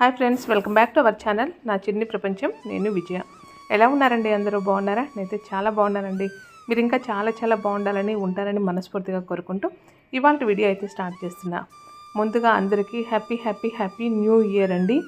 Hi friends welcome back to our channel. నా చిన్ని ప్రపంచం నేను విజయ. ఎలా ఉన్నారండి అందరూ? బాగున్నారా? నేనైతే చాలా బాగున్నానండి. మీరు ఇంకా చాలా చాలా బాగుండాలని ఉంటారని మనస్ఫూర్తిగా కోరుకుంటూ ఇవాళ వీడియో అయితే స్టార్ట్ చేస్తున్నా. ముందుగా అందరికీ happy happy happy new year అండి.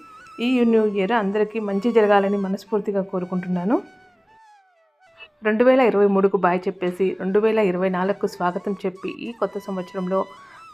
ఈ న్యూ ఇయర్ అందరికీ మంచి జరగాలని మనస్ఫూర్తిగా కోరుకుంటున్నాను. రెండు వేల ఇరవై మూడుకు బాయ్ చెప్పేసి రెండు వేల ఇరవై నాలుగుకు స్వాగతం చెప్పి ఈ కొత్త సంవత్సరంలో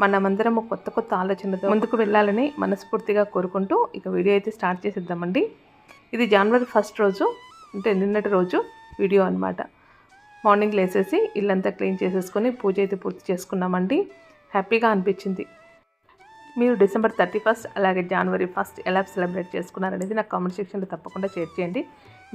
మనమందరము కొత్త కొత్త ఆలోచనతో ముందుకు వెళ్ళాలని మనస్ఫూర్తిగా కోరుకుంటూ ఇక వీడియో అయితే స్టార్ట్ చేసేద్దామండి. ఇది జనవరి ఫస్ట్ రోజు అంటే నిన్నటి రోజు వీడియో అనమాట మార్నింగ్ లేసేసి ఇల్లంతా క్లీన్ చేసేసుకొని పూజ అయితే పూర్తి చేసుకున్నామండి. హ్యాపీగా అనిపించింది. మీరు డిసెంబర్ థర్టీ ఫస్ట్ అలాగే జనవరి ఫస్ట్ ఎలా సెలబ్రేట్ చేసుకున్నారనేది నాకు కామెంట్ సెక్షన్లో తప్పకుండా షేర్ చేయండి.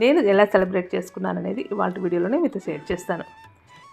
నేను ఎలా సెలబ్రేట్ చేసుకున్నాననేది ఇవాళ వీడియోలోనే మీతో షేర్ చేస్తాను.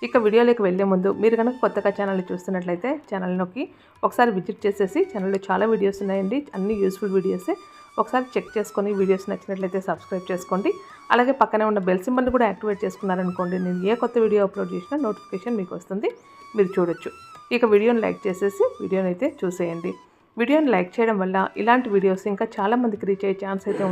ఇక వీడియోలోకి వెళ్ళే ముందు మీరు కనుక కొత్తగా ఛానల్ చూస్తున్నట్లయితే ఛానల్లోకి ఒకసారి విజిట్ చేసేసి ఛానల్లో చాలా వీడియోస్ ఉన్నాయండి. అన్ని యూస్ఫుల్ వీడియోసే ఒకసారి చెక్ చేసుకొని వీడియోస్ నచ్చినట్లయితే సబ్స్క్రైబ్ చేసుకోండి. అలాగే పక్కనే ఉన్న బెల్ సింబల్ని కూడా యాక్టివేట్ చేసుకున్నారనుకోండి నేను ఏ కొత్త వీడియో అప్లోడ్ చేసినా నోటిఫికేషన్ మీకు వస్తుంది. మీరు చూడొచ్చు. ఇక వీడియోని లైక్ చేసేసి వీడియోని అయితే చూసేయండి. వీడియోని లైక్ చేయడం వల్ల ఇలాంటి వీడియోస్ ఇంకా చాలామందికి రీచ్ అయ్యే ఛాన్స్ అయితే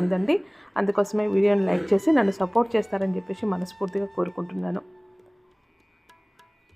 ఉందండి. అందుకోసమే వీడియోని లైక్ చేసి నన్ను సపోర్ట్ చేస్తారని చెప్పేసి మనస్ఫూర్తిగా కోరుకుంటున్నాను.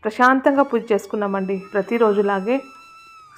ప్రశాంతంగా పూజ చేసుకున్నామండి ప్రతిరోజులాగే.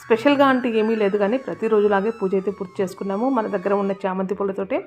స్పెషల్గా అంటే ఏమీ లేదు కానీ ప్రతిరోజులాగే పూజ అయితే పూర్తి చేసుకున్నాము. మన దగ్గర ఉన్న చామంతి పూలతోటే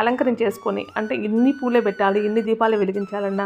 అలంకరించేసుకొని అంటే ఇన్ని పూలే పెట్టాలి ఇన్ని దీపాలు వెలిగించాలన్న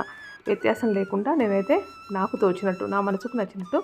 వ్యత్యాసం లేకుండా నేనైతే నాకు తోచినట్టు నా మనసుకు నచ్చినట్టు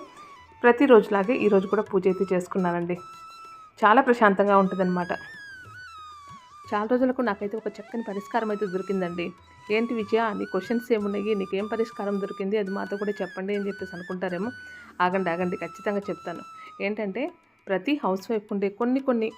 ప్రతిరోజులాగే ఈరోజు కూడా పూజ అయితే చేసుకున్నానండి. చాలా ప్రశాంతంగా ఉంటుందన్నమాట. చాలా రోజులకు నాకైతే ఒక చక్కని పరిష్కారం అయితే దొరికిందండి. ఏంటి విజయ నీ క్వశ్చన్స్ ఏమున్నాయి? నీకేం పరిష్కారం దొరికింది? అది మాతో కూడా చెప్పండి అని చెప్పేసి అనుకుంటారేమో? ఆగండి ఆగండి ఖచ్చితంగా చెప్తాను. ఏంటంటే ప్రతి హౌస్ వైఫ్ ఉండే కొన్ని కొన్ని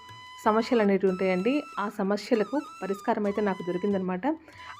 సమస్యలు అనేవి ఉంటాయండి. ఆ సమస్యలకు పరిష్కారం అయితే నాకు దొరికిందనమాట.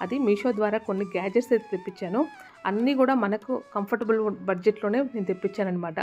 అది మీషో ద్వారా కొన్ని గ్యాజెట్స్ అయితే తెప్పించాను. అన్నీ కూడా మనకు కంఫర్టబుల్ బడ్జెట్లోనే నేను తెప్పించానమాట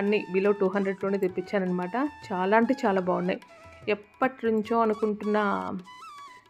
అన్నీ బిలో టూ హండ్రెడ్లోనే తెప్పించానమాట చాలా అంటే చాలా బాగున్నాయి. ఎప్పటి నుంచో అనుకుంటున్న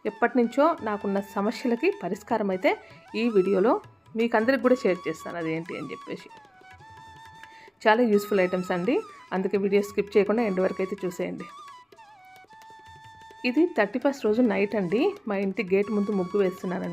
ఎప్పటి నుంచో నాకున్న సమస్యలకి పరిష్కారం అయితే ఈ వీడియోలో మీకు అందరికి కూడా షేర్ చేస్తాను అదేంటి అని చెప్పేసి. చాలా యూస్ఫుల్ ఐటమ్స్ అండి. అందుకే వీడియో స్కిప్ చేయకుండా ఎండ్ వరకు అయితే చూసేయండి. ఇది థర్టీ ఫస్ట్ రోజు నైట్ అండి. మా ఇంటి గేట్ ముందు ముగ్గు వేస్తున్నాను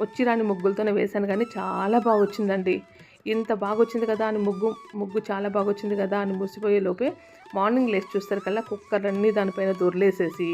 వచ్చి రాని ముగ్గులతోనే వేశాను కానీ చాలా బాగా వచ్చిందండి ఇంత బాగా వచ్చింది కదా అని ముగ్గు ముగ్గు చాలా బాగా వచ్చింది కదా అని ముసిపోయే లోపే మార్నింగ్ లేచి చూస్తారు కల్లా కుక్కర్లన్నీ దానిపైన దొరలేసేసి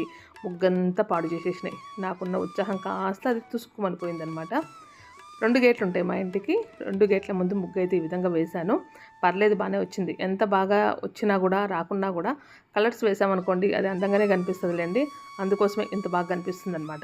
ముగ్గంతా పాడు చేసేసినాయి. నాకున్న ఉత్సాహం కాస్త అది తుసుకుమనిపోయిందనమాట. రెండు గేట్లు ఉంటాయి మా ఇంటికి. రెండు గేట్ల ముందు ముగ్గు అయితే ఈ విధంగా వేశాను. పర్లేదు బాగానే వచ్చింది. ఎంత బాగా వచ్చినా కూడా రాకున్నా కూడా కలర్స్ వేసామనుకోండి అది అందంగానే కనిపిస్తుందిలేండి. అందుకోసమే ఇంత బాగా కనిపిస్తుంది అనమాట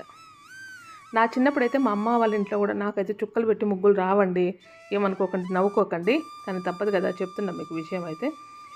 నా చిన్నప్పుడైతే మా అమ్మ వాళ్ళ ఇంట్లో కూడా నాకైతే చుక్కలు పెట్టి ముగ్గులు రావండి ఏమనుకోకండి నవ్వుకోకండి. కానీ తప్పదు కదా చెప్తున్నా మీకు విషయం అయితే.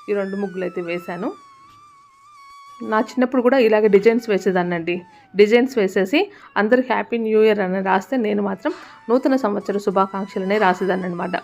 ఈ రెండు ముగ్గులు అయితే వేశాను. నా చిన్నప్పుడు కూడా ఇలాగే డిజైన్స్ వేసేదాన్నండి. డిజైన్స్ వేసేసి అందరు హ్యాపీ న్యూ ఇయర్ అని రాస్తే నేను మాత్రం నూతన సంవత్సర శుభాకాంక్షలనే రాసేదాన్ని అనమాట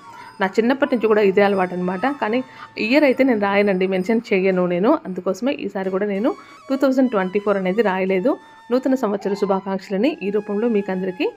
నా చిన్నప్పటి నుంచి కూడా ఇదే అలవాటు అనమాట కానీ ఇయర్ అయితే నేను రాయనండి మెన్షన్ చేయను నేను. అందుకోసమే ఈసారి కూడా నేను టూ థౌజండ్ ట్వంటీ ఫోర్ అనేది రాయలేదు. నూతన సంవత్సర శుభాకాంక్షలని ఈ రూపంలో మీకు అందరికీ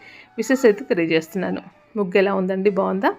విశేష అయితే తెలియజేస్తున్నాను. ముగ్గు ఎలా ఉందండి? బాగుందా?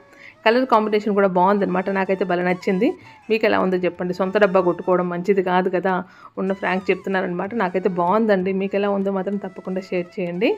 కలర్ కాంబినేషన్ కూడా బాగుందనమాట నాకైతే భలే నచ్చింది. మీకు ఎలా ఉందో చెప్పండి. సొంత డబ్బా కొట్టుకోవడం మంచిది కాదు కదా ఉన్న ఫ్రాంక్ చెప్తున్నారనమాట నాకైతే బాగుందండి. మీకు ఎలా ఉందో మాత్రం తప్పకుండా షేర్ చేయండి.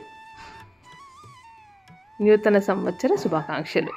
నూతన సంవత్సర శుభాకాంక్షలు.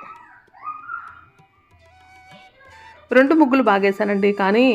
రెండు ముగ్గులు బాగేశానండి. కానీ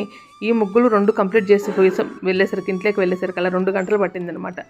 ఈ ముగ్గులు రెండు కంప్లీట్ చేసి పోయి వెళ్ళేసరికి ఇంట్లోకి వెళ్ళేసరికి అలా రెండు గంటలు పట్టిందనమాట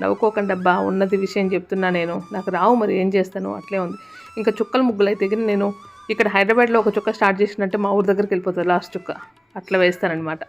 నవ్వుకోకండి అబ్బా ఉన్నది విషయం చెప్తున్నా నేను. నాకు రావు మరి ఏం చేస్తాను అట్లే ఉంది. ఇంకా చుక్కల ముగ్గులు అయితే నేను ఇక్కడ హైదరాబాద్లో ఒక చుక్క స్టార్ట్ చేసినట్టే మా ఊరి దగ్గరికి వెళ్ళిపోతుంది లాస్ట్ చుక్క. అట్లా వేస్తానమాట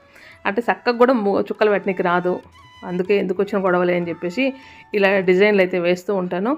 అంటే చక్కగా కూడా చుక్కలు పెట్టడానికి రాదు. అందుకే ఎందుకు వచ్చిన గొడవలే అని చెప్పేసి ఇలా డిజైన్లు అయితే వేస్తూ ఉంటాను.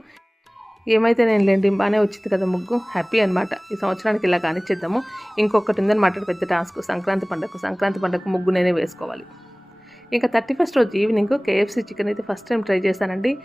ఏమైతే నేను లేండి బాగానే వచ్చింది కదా ముగ్గు. హ్యాపీ అనమాట ఈ సంవత్సరానికి ఇలా కానిచ్చేద్దాము. ఇంకొకటి ఉందన్నమాట పెద్ద టాస్క్ సంక్రాంతి పండుగ సంక్రాంతి పండుగ ముగ్గు నేనే వేసుకోవాలి. ఇంకా థర్టీ ఫస్ట్ రోజు ఈవినింగ్ కేఎఫ్సీ చికెన్ అయితే ఫస్ట్ టైం ట్రై చేశానండి.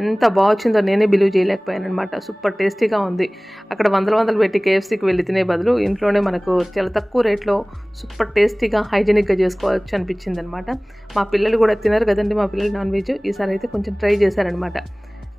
ఎంత బాగొచ్చిందో నేనే బిలీవ్ చేయలేకపోయాను అనమాట సూపర్ టేస్టీగా ఉంది. అక్కడ వందల వందలు పెట్టి కేఎఫ్సీకి వెళ్ళి తినే బదులు ఇంట్లోనే మనకు చాలా తక్కువ రేట్లో సూపర్ టేస్టీగా హైజీనిక్గా చేసుకోవచ్చు అనిపించింది అనమాట మా పిల్లలు కూడా తినరు కదండి మా పిల్లలు నాన్ వెజ్ ఈసారి అయితే కొంచెం ట్రై చేశారనమాట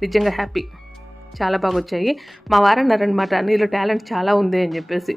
నిజంగా హ్యాపీ చాలా బాగా వచ్చాయి. మా వారన్నారనమాట నీలో టాలెంట్ చాలా ఉంది అని చెప్పేసి.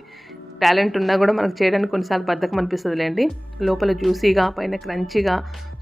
టాలెంట్ ఉన్నా కూడా మనకు చేయడానికి కొన్నిసార్లు బద్ధకం అనిపిస్తుంది లేండి లోపల జ్యూసీగా పైన క్రంచీగా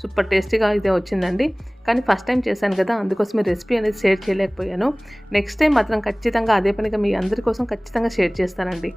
సూపర్ టేస్టీగా అయితే వచ్చిందండి. కానీ ఫస్ట్ టైం చేశాను కదా అందుకోసం ఈ రెసిపీ అనేది షేర్ చేయలేకపోయాను. నెక్స్ట్ టైం మాత్రం ఖచ్చితంగా అదే పనిగా మీ అందరి కోసం ఖచ్చితంగా షేర్ చేస్తానండి.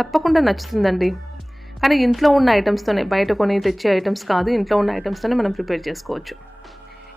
తప్పకుండా నచ్చుతుందండి. కానీ ఇంట్లో ఉన్న ఐటమ్స్తోనే బయట కొని తెచ్చే ఐటమ్స్ కాదు ఇంట్లో ఉన్న ఐటమ్స్తోనే మనం ప్రిపేర్ చేసుకోవచ్చు.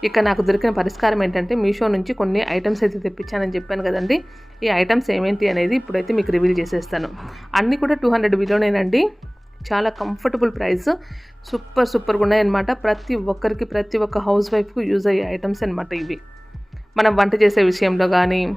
ఇక నాకు దొరికిన పరిష్కారం ఏంటంటే మీషో నుంచి కొన్ని ఐటమ్స్ అయితే తెప్పించానని చెప్పాను కదండి. ఈ ఐటమ్స్ ఏమేంటి అనేది ఇప్పుడైతే మీకు రివీల్ చేసేస్తాను. అన్నీ కూడా టూ హండ్రెడ్ బిలోనేనండి. చాలా కంఫర్టబుల్ ప్రైస్. సూపర్ సూపర్గా ఉన్నాయన్నమాట. ప్రతి ఒక్కరికి ప్రతి ఒక్క హౌస్ వైఫ్కు యూజ్ అయ్యే ఐటమ్స్ అనమాట ఇవి. మనం వంట చేసే విషయంలో కానీ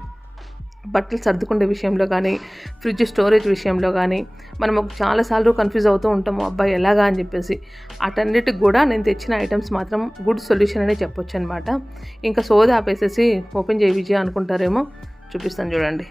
బట్టలు సర్దుకునే విషయంలో కానీ ఫ్రిడ్జ్ స్టోరేజ్ విషయంలో కానీ మనం ఒక చాలాసార్లు కన్ఫ్యూజ్ అవుతూ ఉంటాము అబ్బాయి ఎలాగా అని చెప్పేసి. అటన్నిటికి కూడా నేను తెచ్చిన ఐటమ్స్ మాత్రం గుడ్ సొల్యూషన్ అనే చెప్పొచ్చు అనమాట ఇంకా సోది ఆపేసేసి ఓపెన్ చేయి విజయ అనుకుంటారేమో చూపిస్తాను చూడండి.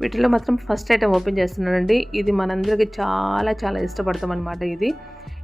వీటిలో మాత్రం ఫస్ట్ ఐటెం ఓపెన్ చేస్తున్నానండి. ఇది మనందరికీ చాలా చాలా ఇష్టపడతాం అనమాట ఇది.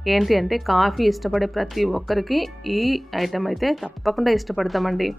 ఏంటి అంటే కాఫీ ఇష్టపడే ప్రతి ఒక్కరికి ఈ ఐటెం అయితే తప్పకుండా ఇష్టపడతామండి.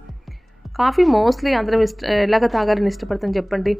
కాఫీ మోస్ట్లీ అందరం ఇష్ట ఎలాగ తాగారని ఇష్టపడతాం చెప్పండి.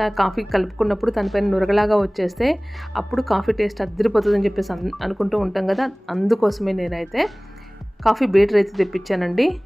కాఫీ కలుపుకున్నప్పుడు దానిపైన నురగలాగా వచ్చేస్తే అప్పుడు కాఫీ టేస్ట్ అద్దరిపోతుందని చెప్పేసి అన్- అనుకుంటూ ఉంటాం కదా. అందుకోసమే నేనైతే కాఫీ బీటర్ అయితే తెప్పించానండి.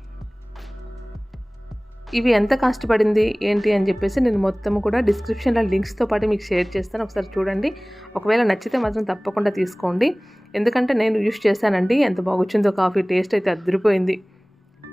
ఇవి ఎంత కాస్ట్ పడింది ఏంటి అని చెప్పేసి నేను మొత్తం కూడా డిస్క్రిప్షన్లో లింక్స్తో పాటు మీకు షేర్ చేస్తాను. ఒకసారి చూడండి. ఒకవేళ నచ్చితే మాత్రం తప్పకుండా తీసుకోండి. ఎందుకంటే నేను యూస్ చేశానండి. ఎంత బాగొచ్చిందో కాఫీ టేస్ట్ అయితే అద్దరిపోయింది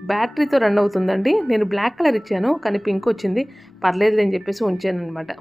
బ్యాటరీతో రన్ అవుతుందండి. నేను బ్లాక్ కలర్ ఇచ్చాను కానీ పింక్ వచ్చింది. పర్లేదు అని చెప్పేసి ఉంచాను అనమాట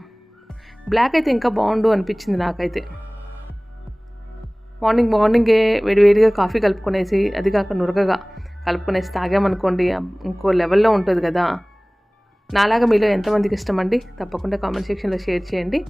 బ్లాక్ అయితే ఇంకా బాగుండు అనిపించింది నాకైతే. మార్నింగ్ మార్నింగే వేడివేడిగా కాఫీ కలుపుకునేసి అది కాక నురగగా కలుపుకునేసి తాగామనుకోండి ఇంకో లెవెల్లో ఉంటుంది కదా. నాలాగా మీలో ఎంతమందికి ఇష్టం అండి తప్పకుండా కామెంట్ సెక్షన్లో షేర్ చేయండి.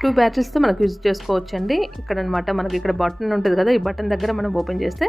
టూ బ్యాటరీస్తో మనకు యూజ్ చేసుకోవచ్చు అండి ఇక్కడ అనమాట మనకి ఇక్కడ బటన్ ఉంటుంది కదా ఈ బటన్ దగ్గర మనం ఓపెన్ చేస్తే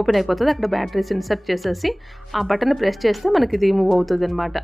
ఓపెన్ అయిపోతుంది. అక్కడ బ్యాటరీస్ ఇన్సర్ట్ చేసేసి ఆ బటన్ ప్రెస్ చేస్తే మనకి ఇది మూవ్ అవుతుంది అనమాట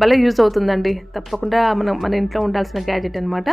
భలే యూజ్ అవుతుందండి. తప్పకుండా మనం మన ఇంట్లో ఉండాల్సిన గ్యాజెట్ అనమాట.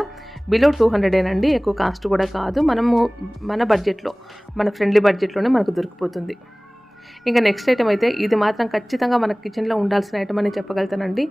బిలో టూ హండ్రెడేనండి. ఎక్కువ కాస్ట్ కూడా కాదు. మనము మన బడ్జెట్లో మన ఫ్రెండ్లీ బడ్జెట్లోనే మనకు దొరికిపోతుంది. ఇంకా నెక్స్ట్ ఐటమ్ అయితే ఇది మాత్రం ఖచ్చితంగా మన కిచెన్లో ఉండాల్సిన ఐటమ్ అని చెప్పగలుగుతానండి.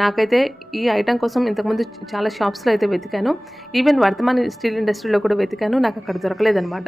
నాకైతే ఈ ఐటమ్ కోసం ఇంతకుముందు చాలా షాప్స్లో అయితే వెతికాను. ఈవెన్ వర్తమాన స్టీల్ ఇండస్ట్రీలో కూడా వెతికాను. నాకు అక్కడ దొరకలేదనమాట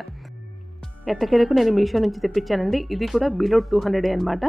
ఎట్టకేలకు నేను మీషో నుంచి తెప్పించానండి. ఇది కూడా బిలో టూ హండ్రెడే అనమాట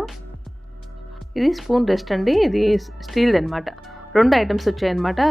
ఇది స్పూన్ రెస్ట్ అండి. ఇది స్టీల్ది అనమాట రెండు ఐటమ్స్ వచ్చాయన్నమాట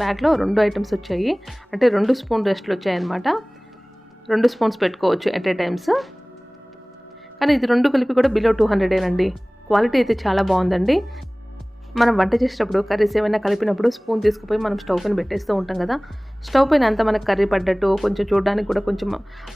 ప్యాక్లో రెండు ఐటమ్స్ వచ్చాయి. అంటే రెండు స్పూన్ రెస్ట్లు వచ్చాయన్నమాట రెండు స్పూన్స్ పెట్టుకోవచ్చు ఎట్ ఏ టైమ్స్ కానీ ఇది రెండు కలిపి కూడా బిలో టూ హండ్రెడేనండి క్వాలిటీ అయితే చాలా బాగుందండి. మనం వంట చేసేటప్పుడు కర్రీస్ ఏమైనా కలిపినప్పుడు స్పూన్ తీసుకుపోయి మనం స్టవ్ పైన పెట్టేస్తూ ఉంటాం కదా. స్టవ్ పైన అంతా మనకు కర్రీ పడ్డట్టు కొంచెం చూడడానికి కూడా కొంచెం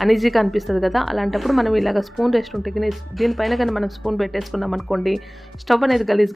అనీజీగా అనిపిస్తుంది కదా. అలాంటప్పుడు మనం ఇలాగ స్పూన్ రెస్ట్ ఉంటే కానీ దీనిపైన కానీ మనం స్పూన్ పెట్టేసుకున్నాం అనుకోండి స్టవ్ అనేది గలీజ్.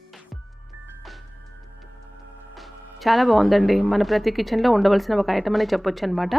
చాలా బాగుందండి. మన ప్రతి కిచెన్లో ఉండవలసిన ఒక ఐటమ్ అనే చెప్పొచ్చు అనమాట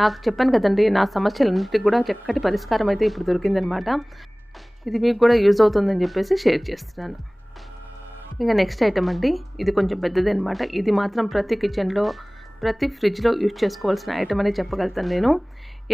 నాకు చెప్పాను కదండి నా సమస్యలన్నిటికీ కూడా చక్కటి పరిష్కారం అయితే ఇప్పుడు దొరికిందనమాట ఇది మీకు కూడా యూజ్ అవుతుందని చెప్పేసి షేర్ చేస్తున్నాను. ఇంకా నెక్స్ట్ ఐటమ్ అండి ఇది కొంచెం పెద్దది అనమాట ఇది మాత్రం ప్రతి కిచెన్లో ప్రతి ఫ్రిడ్జ్లో యూజ్ చేసుకోవాల్సిన ఐటమ్ అని చెప్పగలుగుతాను నేను.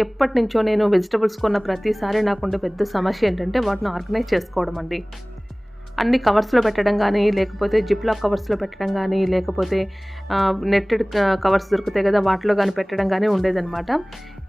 ఎప్పటి నుంచో నేను వెజిటబుల్స్ కొన్న ప్రతిసారి నాకుండే పెద్ద సమస్య ఏంటంటే వాటిని ఆర్గనైజ్ చేసుకోవడం అండి. అన్ని కవర్స్లో పెట్టడం కానీ లేకపోతే జిప్లాక్ కవర్స్లో పెట్టడం కానీ లేకపోతే నెట్టెడ్ కవర్స్ దొరుకుతాయి కదా వాటిలో కానీ పెట్టడం కానీ ఉండేదన్నమాట.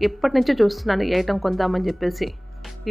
ఎప్పటి నుంచో చూస్తున్నాను ఈ ఐటమ్ కొందామని చెప్పేసి.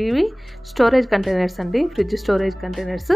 ఇవి స్టోరేజ్ కంటైనర్స్ అండి ఫ్రిడ్జ్ స్టోరేజ్ కంటైనర్స్.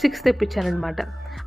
సిక్స్ తెప్పించానమాట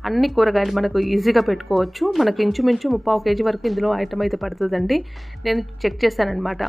అన్ని కూరగాయలు మనకు ఈజీగా పెట్టుకోవచ్చు. మనకు ఇంచుమించు ముప్పావు కేజీ వరకు ఇందులో ఐటమ్ అయితే పడుతుందండి. నేను చెక్ చేశానమాట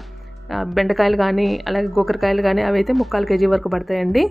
బెండకాయలు కానీ అలాగే గోకరకాయలు కానీ అవి అయితే ముక్కాలు కేజీ వరకు పడతాయండి.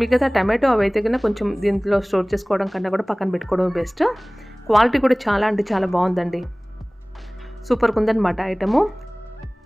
మిగతా టమాటో అవి అయితే కన్నా కొంచెం దీంట్లో స్టోర్ చేసుకోవడం కన్నా కూడా పక్కన పెట్టుకోవడం బెస్ట్ క్వాలిటీ కూడా చాలా అంటే చాలా బాగుందండి. సూపర్గా ఉందన్నమాట ఐటము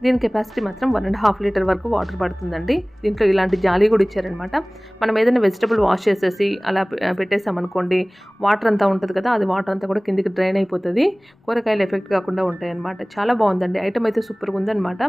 దీని కెపాసిటీ మాత్రం వన్ అండ్ హాఫ్ లీటర్ వరకు వాటర్ పడుతుందండి. దీంట్లో ఇలాంటి జాలీ కూడా ఇచ్చారనమాట. మనం ఏదైనా వెజిటబుల్ వాష్ చేసేసి అలా పెట్టేసామనుకోండి వాటర్ అంతా ఉంటుంది కదా అది వాటర్ అంతా కూడా కిందికి డ్రైన్ అయిపోతుంది. కూరగాయలు ఎఫెక్ట్ కాకుండా ఉంటాయి అనమాట చాలా బాగుందండి. ఐటమ్ అయితే సూపర్గా ఉందన్నమాట.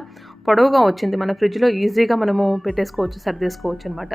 పొడవుగా వచ్చింది. మన ఫ్రిడ్జ్లో ఈజీగా మనము పెట్టేసుకోవచ్చు సర్దేసుకోవచ్చు అనమాట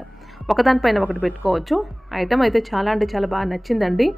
ఒకదానిపైన ఒకటి పెట్టుకోవచ్చు. ఐటమ్ అయితే చాలా అంటే చాలా బాగా నచ్చిందండి.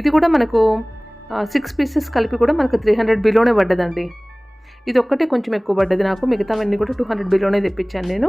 ఇది కూడా మనకు సిక్స్ పీసెస్ కలిపి కూడా మనకు త్రీ హండ్రెడ్ బిలోనే పడ్డదండి. ఇది ఒక్కటే కొంచెం ఎక్కువ పడ్డది నాకు. మిగతావన్నీ కూడా టూ హండ్రెడ్ బిలోనే తెప్పించాను నేను.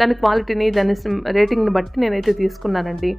దాని క్వాలిటీని దాని రేటింగ్ని బట్టి నేనైతే తీసుకున్నానండి.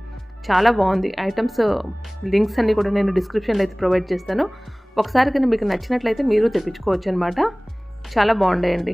చాలా బాగుంది. ఐటమ్స్ లింక్స్ అన్నీ కూడా నేను డిస్క్రిప్షన్లో అయితే ప్రొవైడ్ చేస్తాను. ఒకసారి కానీ మీకు నచ్చినట్లయితే మీరు తెప్పించుకోవచ్చు అనమాట చాలా బాగుంటాయండి.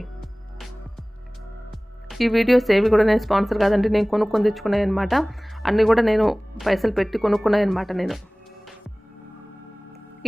ఈ వీడియోస్ ఏవి కూడా నేను స్పాన్సర్ కాదండి. నేను కొనుక్కొని తెచ్చుకున్నాయి అనమాట అన్నీ కూడా నేను పైసలు పెట్టి కొనుక్కున్నాయి అనమాట నేను.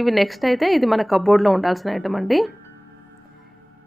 ఇవి నెక్స్ట్ అయితే ఇది మన కబోర్డ్లో ఉండాల్సిన ఐటమ్ అండి.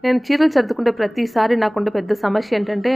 నేను చీరలు సర్దుకుంటే ప్రతిసారి నాకుండే పెద్ద సమస్య ఏంటంటే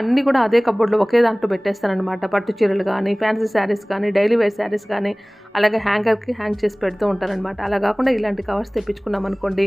అన్నీ కూడా అదే కబోర్డ్లో ఒకే దాంట్లో పెట్టేస్తానమాట పట్టు చీరలు కానీ ఫ్యాన్సీ శారీస్ కానీ డైలీ వేర్ శారీస్ కానీ అలాగే హ్యాంగర్కి హ్యాంగ్ చేసి పెడుతూ ఉంటారనమాట అలా కాకుండా ఇలాంటి కవర్స్ తెప్పించుకున్నాం అనుకోండి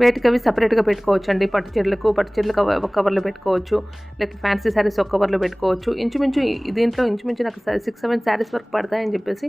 వేటికి అవి సపరేట్గా పెట్టుకోవచ్చు అండి పట్టు చీరలకు పట్టు చీరలకు ఒక కవర్లో పెట్టుకోవచ్చు. లేక ఫ్యాన్సీ శారీస్ ఒక కవర్లో పెట్టుకోవచ్చు. ఇంచుమించు దీంట్లో ఇంచుమించు నాకు సిక్స్ సెవెన్ శారీస్ వరకు పడతాయని చెప్పేసి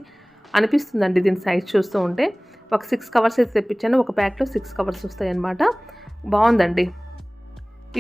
అనిపిస్తుందండి దీని సైజ్ చూస్తూ ఉంటే. ఒక సిక్స్ కవర్స్ అయితే తెప్పించాను. ఒక ప్యాక్లో సిక్స్ కవర్స్ వస్తాయి అన్నమాట బాగుందండి.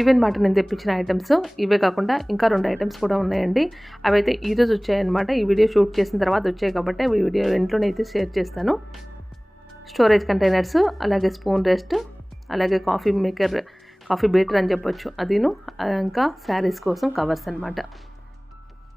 ఇవన్నమాట నేను తెప్పించిన ఐటమ్స్ ఇవే కాకుండా ఇంకా రెండు ఐటమ్స్ కూడా ఉన్నాయండి. అవైతే ఈరోజు వచ్చాయన్నమాట. ఈ వీడియో షూట్ చేసిన తర్వాత వచ్చాయి కాబట్టి ఈ వీడియో ఇంట్లోనే అయితే షేర్ చేస్తాను. స్టోరేజ్ కంటైనర్స్ అలాగే స్పూన్ రెస్ట్ అలాగే కాఫీ మేకర్ కాఫీ బీటర్ అని చెప్పొచ్చు. అదిను ఇంకా శారీస్ కోసం కవర్స్ అనమాట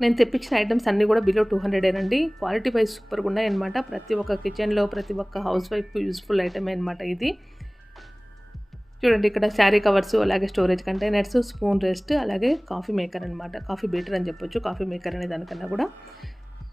నేను తెప్పించిన ఐటమ్స్ అన్నీ కూడా బిలో టూ హండ్రెడేనండి క్వాలిటీ వైజ్ సూపర్గా ఉన్నాయన్నమాట. ప్రతి ఒక్క కిచెన్లో ప్రతి ఒక్క హౌస్ వైఫ్ యూస్ఫుల్ ఐటమ్ అనమాట ఇది. చూడండి ఇక్కడ శారీ కవర్స్ అలాగే స్టోరేజ్ కంటైనర్స్ స్పూన్ రెస్ట్ అలాగే కాఫీ మేకర్ అనమాట కాఫీ బీటర్ అని చెప్పొచ్చు కాఫీ మేకర్ అనే దానికన్నా కూడా.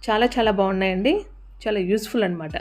చాలా చాలా బాగున్నాయండి. చాలా యూస్ఫుల్ అనమాట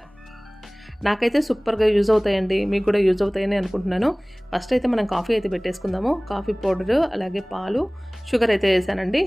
నాకైతే సూపర్గా యూజ్ అవుతాయండి. మీకు కూడా యూజ్ అవుతాయని అనుకుంటున్నాను. ఫస్ట్ అయితే మనం కాఫీ అయితే పెట్టేసుకుందాము. కాఫీ పౌడర్ అలాగే పాలు షుగర్ అయితే వేసానండి.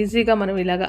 ఈజీగా మనం ఇలాగా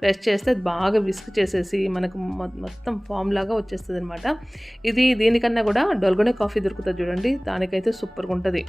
ప్రెస్ చేస్తే బాగా విస్క్ చేసేసి మనకు మొ- మొత్తం ఫామ్ లాగా వచ్చేస్తుంది అనమాట ఇది దీనికన్నా కూడా డొల్గొనే కాఫీ దొరుకుతుంది చూడండి దానికైతే సూపర్గా ఉంటుంది.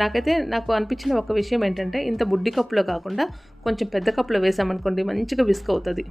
నాకైతే నాకు అనిపించిన ఒక విషయం ఏంటంటే ఇంత బుడ్డి కప్పులో కాకుండా కొంచెం పెద్ద కప్పులో వేసామనుకోండి మంచిగా విస్క్ అవుతుంది.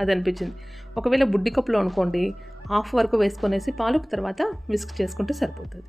అది అనిపించింది. ఒకవేళ బుడ్డి కప్పులో అనుకోండి హాఫ్ వరకు వేసుకొనేసి పాలు తర్వాత విస్క్ చేసుకుంటే సరిపోతుంది.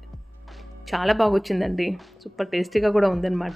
చాలా బాగా వచ్చిందండి. సూపర్ టేస్టీగా కూడా ఉందన్నమాట.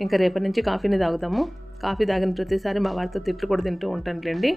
ఇంకా రేపటి నుంచి కాఫీని తాగుతాము. కాఫీ తాగిన ప్రతిసారి మా వారితో తిట్లు కూడా తింటూ ఉంటానులేండి.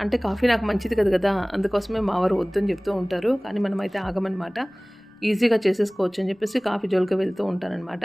అంటే కాఫీ నాకు మంచిది కదా కదా అందుకోసమే మా వారు వద్దని చెప్తూ ఉంటారు. కానీ మనమైతే ఆగమన్నమాట ఈజీగా చేసేసుకోవచ్చు అని చెప్పేసి కాఫీ జోలికి వెళ్తూ ఉంటానన్నమాట.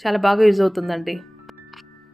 చాలా బాగా యూజ్ అవుతుందండి.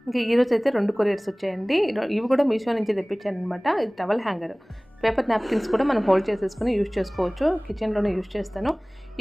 ఇంకా ఈరోజు అయితే రెండు కొరియర్స్ వచ్చాయండి. ఇవి కూడా మీషో నుంచి తెప్పించాను అనమాట ఇది టవల్ హ్యాంగర్. పేపర్ నాప్కిన్స్ కూడా మనం హోల్డ్ చేసేసుకుని యూజ్ చేసుకోవచ్చు. కిచెన్లోనే యూజ్ చేస్తాను.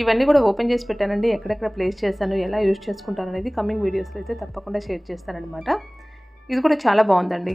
ఇవన్నీ కూడా ఓపెన్ చేసి పెట్టానండి. ఎక్కడెక్కడ ప్లేస్ చేశాను ఎలా యూజ్ చేసుకుంటాను అనేది కమింగ్ వీడియోస్లో అయితే తప్పకుండా షేర్ చేస్తానమాట ఇది కూడా చాలా బాగుందండి.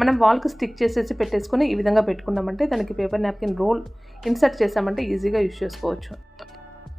మనం వాల్కి స్టిక్ చేసేసి పెట్టేసుకుని ఈ విధంగా పెట్టుకున్నామంటే దానికి పేపర్ నాప్కిన్ రోల్ ఇన్సర్ట్ చేసామంటే ఈజీగా యూజ్ చేసుకోవచ్చు.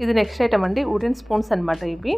ఇది నెక్స్ట్ ఐటమ్ అండి. వుడెన్ స్పూన్స్ అనమాట ఇవి.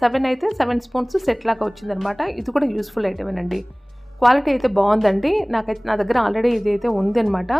సెవెన్ అయితే సెవెన్ స్పూన్స్ సెట్ లాగా వచ్చిందనమాట. ఇది కూడా యూస్ఫుల్ ఐటమేనండి. క్వాలిటీ అయితే బాగుందండి. నాకైతే నా దగ్గర ఆల్రెడీ ఇది అయితే ఉందన్నమాట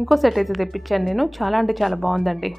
ఇంకో సెట్ అయితే తెప్పించాను నేను. చాలా అంటే చాలా బాగుందండి.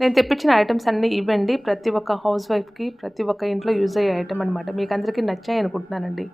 నేను తెప్పించిన ఐటమ్స్ అన్నీ ఇవ్వండి. ప్రతి ఒక్క హౌస్ వైఫ్కి ప్రతి ఒక్క ఇంట్లో యూజ్ అయ్యే ఐటమ్ అనమాట మీకు అందరికీ నచ్చాయి అనుకుంటున్నానండి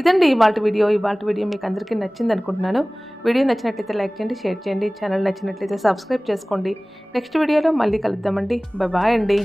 ఇదండి ఇవాళ వీడియో. ఇవాళ వీడియో మీకు అందరికీ నచ్చింది అనుకుంటున్నాను. వీడియో నచ్చినట్లయితే లైక్ చేయండి షేర్ చేయండి. ఛానల్ నచ్చినట్లయితే సబ్స్క్రైబ్ చేసుకోండి. నెక్స్ట్ వీడియోలో మళ్ళీ కలుద్దామండి. బాయ్ అండి.